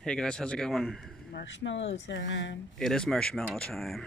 Hey guys, how's it going? Marshmallow time. It is marshmallow time.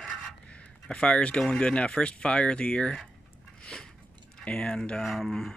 Our fire is going good now. First fire of the year. And um,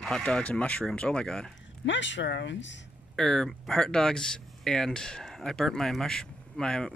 hot dogs and mushrooms. Oh my god. Mushrooms? Er, hot dogs and I burnt my mush my.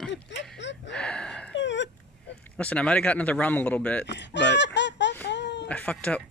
Listen, I might have gotten into the rum a little bit, but I fucked up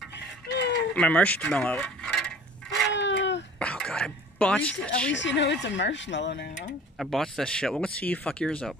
my marshmallow. Oh god, I At least, at least you know it's a marshmallow now. I botched that shit. Well, let's see you fuck yours up.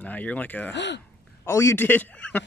Nah, you're like a. oh, you did.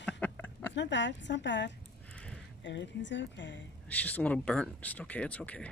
It's not bad. It's not bad. Everything's okay. it's just a little burnt. It's okay. It's okay.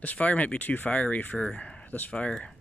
This fire might be too fiery for this fire.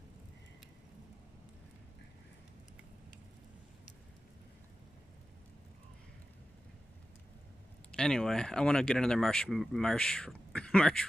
Anyway, I want to get another marsh, marsh, marsh,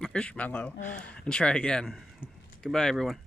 marshmallow Uh, and try again. Goodbye, everyone.